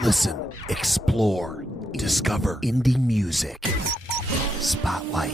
Listen, explore, discover indie music. Spotlight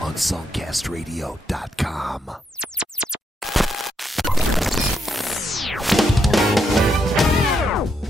on songcastradio.com.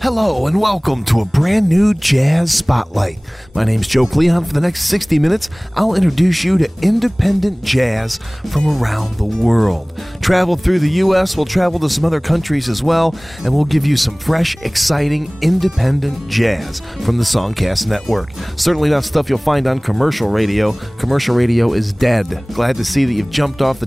Hello and welcome to a brand new Jazz Spotlight. My name's Joe Cleon. For the next 60 minutes, I'll introduce you to independent jazz from around the world. Travel through the U.S., we'll travel to some other countries as well, and we'll give you some fresh, exciting, independent jazz from the Songcast Network. Certainly not stuff you'll find on commercial radio. Commercial radio is dead. Glad to see that you've jumped off the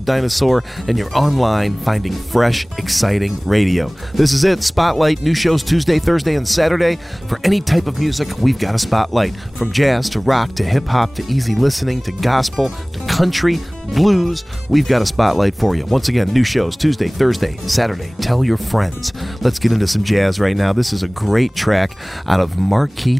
dinosaur and you're online finding fresh, exciting radio. This is it Spotlight, new shows Tuesday, Thursday, and Saturday. For any type of music, we've got a spotlight. From jazz to rock to hip hop to easy listening to gospel to country, blues, we've got a spotlight for you. Once again, new shows Tuesday, Thursday, Saturday. Tell your friends. Let's get into some jazz right now. This is a great track out of Marquee,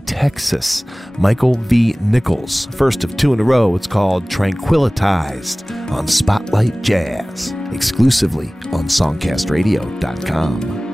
Texas. Michael V. Nichols. First of two in a row. It's called Tranquilitized on Spotlight Jazz, exclusively on SongcastRadio.com.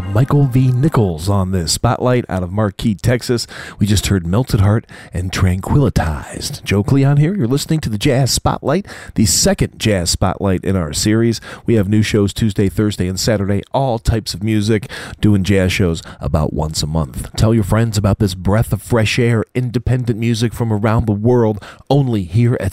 From Michael V. Nichols on this spotlight out of Marquee, Texas. We just heard Melted Heart and Tranquilitized. Joe Cleon here. You're listening to the Jazz Spotlight, the second Jazz Spotlight in our series. We have new shows Tuesday, Thursday, and Saturday, all types of music, doing jazz shows about once a month. Tell your friends about this breath of fresh air, independent music from around the world, only here at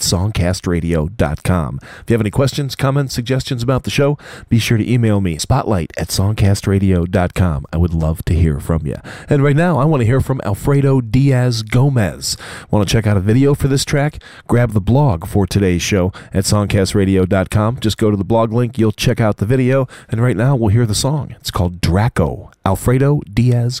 songcastradio.com. If you have any questions, comments, suggestions about the show, be sure to email me, spotlight at songcastradio.com. I would love to hear from you. And right now, I want to hear from Alfredo Dias Gomes. Want to check out a video for this track? Grab the blog for today's show at songcastradio.com. Just go to the blog link, you'll check out the video, and right now we'll hear the song. It's called Draco, Alfredo Dias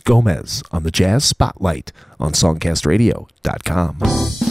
Gomes on the Jazz Spotlight on songcastradio.com.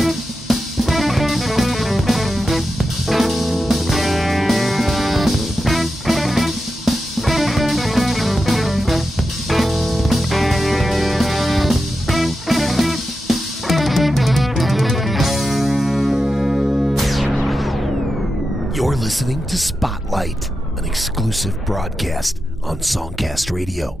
SongcastRadio.com.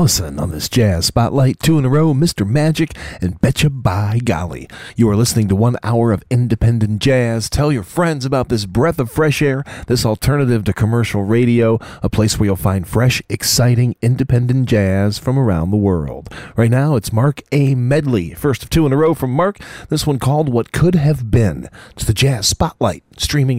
Allison on this Jazz Spotlight. Two in a row, Mr. Magic and Betcha by Golly. You are listening to one hour of independent jazz. Tell your friends about this breath of fresh air, this alternative to commercial radio, a place where you'll find fresh, exciting, independent jazz from around the world. Right now, it's Marc A. Medley. First of two in a row from Marc. This one called What Could Have Been. It's the Jazz Spotlight, streaming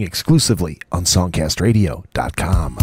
exclusively on SongcastRadio.com.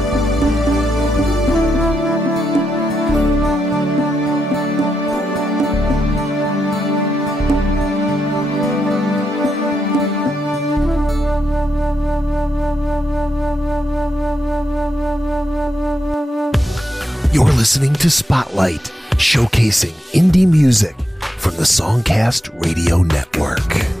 to Spotlight, showcasing indie music from the Songcast Radio Network.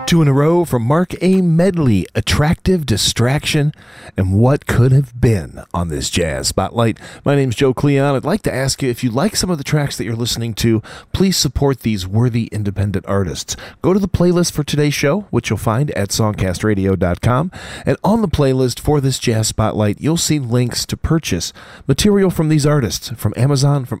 Two in a row from Marc A. Medley, Attractive Distraction, and What Could Have Been on this Jazz Spotlight. My name is Joe Cleon. I'd like to ask you if you like some of the tracks that you're listening to, please support these worthy independent artists. Go to the playlist for today's show, which you'll find at songcastradio.com. And on the playlist for this Jazz Spotlight, you'll see links to purchase material from these artists from Amazon, from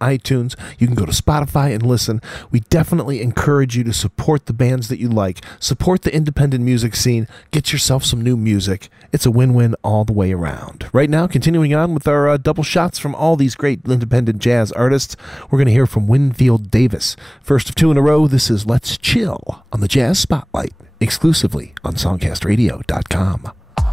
iTunes. You can go to Spotify and listen. We definitely encourage you to support the bands that you like. Support support the independent music scene, get yourself some new music. It's a win win all the way around. Right now, continuing on with our uh, double shots from all these great independent jazz artists, we're going to hear from Winfield Davis. First of two in a row, this is Let's Chill on the Jazz Spotlight, exclusively on SongcastRadio.com.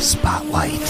Spotlight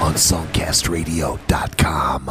on songcastradio.com.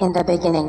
In the beginning,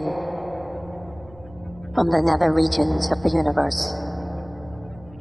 from the nether regions of the universe,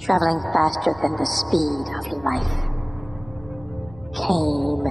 traveling faster than the speed of light, came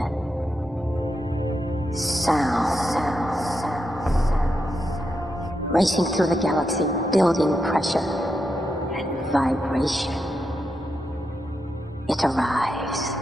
sound. Racing through the galaxy, building pressure and vibration. It arrives.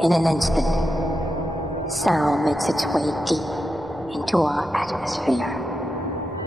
In an instant, sound makes its way deep into our atmosphere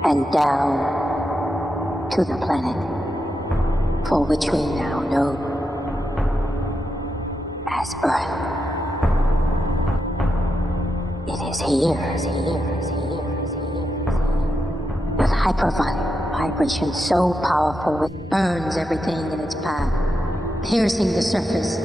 and down to the planet for which we now know as Earth. It is here, is here, is here, it is here. With hypervine vibration so powerful it burns everything in its path, piercing the surface.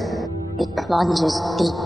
It plunges deep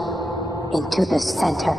into the center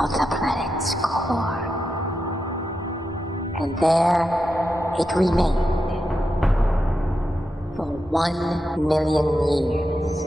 of the planet's core. And there it remained for one million years,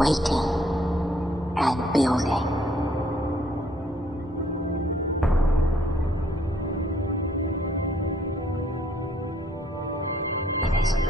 waiting and building.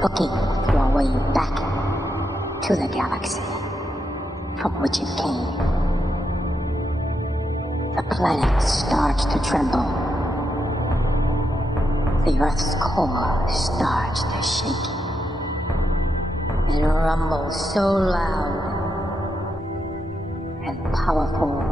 Looking for a way back to the galaxy from which it came. The planet starts to tremble. The Earth's core starts to shake and rumbles so loud and powerful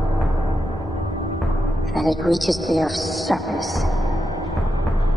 that it reaches the Earth's surface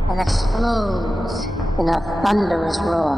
and explodes in a thunderous roar.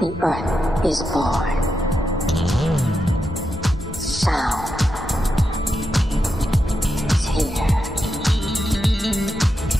The earth is born. Sound is here.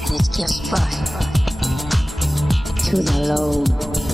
And it gives birth to the low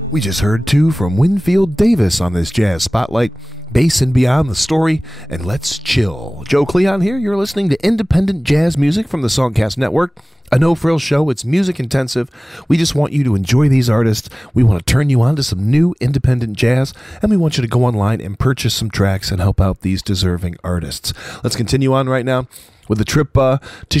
just heard two from Winfield Davis on this Jazz Spotlight, Bass and Beyond the Story, and Let's Chill. Joe Cleon here. You're listening to independent jazz music from the Songcast Network. A no frills show. It's music intensive. We just want you to enjoy these artists. We want to turn you on to some new independent jazz, and we want you to go online and purchase some tracks and help out these deserving artists. Let's continue on right now with a trip uh, to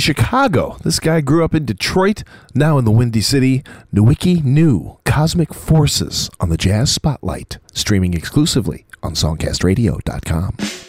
Chicago. This guy grew up in Detroit, now in the Windy City. Nuwki Nu Cosmic Forces on the Jazz Spotlight, streaming exclusively on SongcastRadio.com.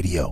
songcastradio.com.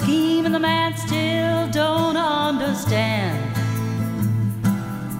drugs and the man still don't understand.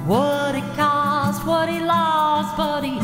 What it cost, what he lost, but he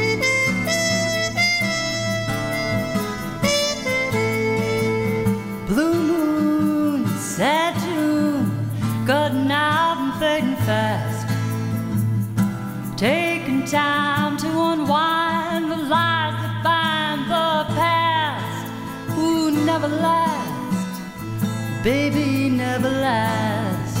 last, baby, never lasts.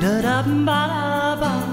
Da da da.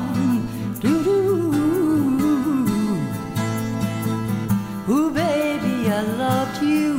Ooh, baby, I loved you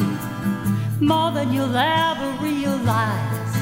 more than you'll ever realize.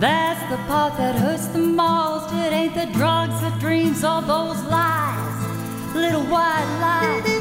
That's the part that hurts the most. It ain't the drugs, the dreams, or those lies, little white lies.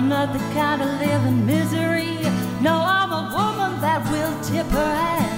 I'm not the kind of live in misery. No, I'm a woman that will tip her hat.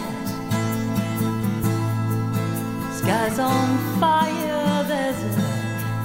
Sky's on fire, there's a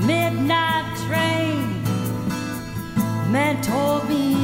midnight train. Man told me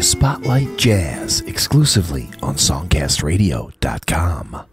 to Spotlight Jazz exclusively on SongcastRadio.com.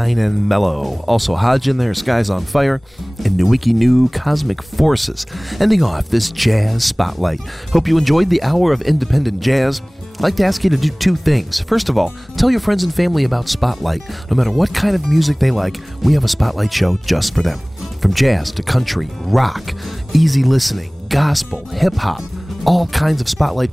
Fine and Mellow. Also, Haj in there, Skies on Fire, and Nuwki Nu Cosmic Forces. Ending off this jazz spotlight. Hope you enjoyed the hour of independent jazz. I'd like to ask you to do two things. First of all, tell your friends and family about Spotlight. No matter what kind of music they like, we have a Spotlight show just for them. From jazz to country, rock, easy listening, gospel, hip hop all kinds of spotlight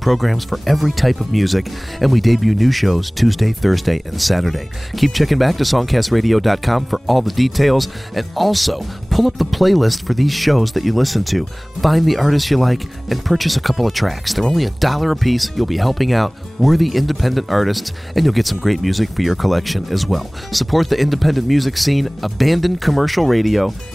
programs for every type of music, and we debut new shows Tuesday, Thursday, and Saturday. Keep checking back to songcastradio.com for all the details, and also pull up the playlist for these shows that you listen to. Find the artists you like and purchase a couple of tracks. They're only a dollar a piece. You'll be helping out worthy independent artists, and you'll get some great music for your collection as well. Support the independent music scene, abandon commercial radio,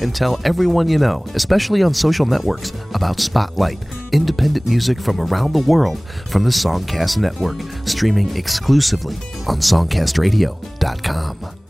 and tell everyone you know, especially on social networks, about Spotlight, independent music from around the world from the Songcast Network, streaming exclusively on songcastradio.com.